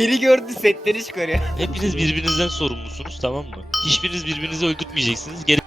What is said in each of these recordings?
Biri gördü setleri çıkarıyor. Hepiniz birbirinizden sorumlusunuz tamam mı? Hiçbiriniz birbirinizi öldürtmeyeceksiniz. Geri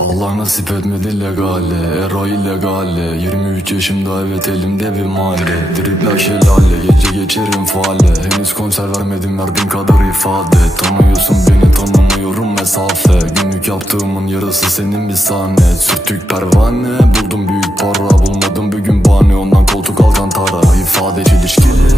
Allah nasip etmedi legale Era illegale 23 yaşımda evet elimde bir mahalle Dripler şelale gece geçerim faale Henüz konser vermedim verdiğim kadar ifade Tanıyorsun beni tanımıyorum mesafe Günlük yaptığımın yarısı senin bir sahne. Sürttük pervane buldum büyük para Bulmadım bir gün bahane. Ondan koltuk alkantara İfade çelişkili.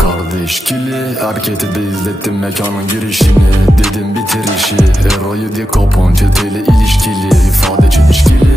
Kardeş kili Erkete de izlettim mekanın girişini. Dedim bitir işi Erayı di kapon çeteyle ilişkili. İfade çelişkili.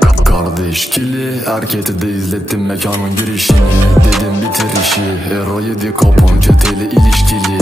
Ka- Kardeş kili Erkete de izlettim mekanın girişini. Dedim bitir işi Erayı di kapon çeteyle ilişkili.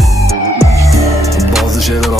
şeyler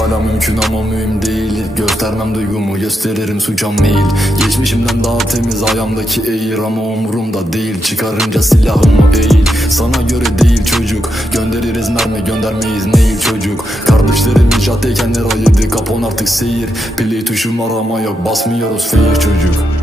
hala mümkün ama mühim değil. Göstermem duygumu gösteririm suça meyil Geçmişimden daha temiz ayağımdaki eğir Ama umurumda değil. Çıkarınca silahımı eğil Sana göre değil çocuk. Göndeririz mermi göndermeyiz neyi çocuk. Kardeşlerim icattayken lira yedi Kapon artık seyir. Play tuşum arama yok basmıyoruz fair çocuk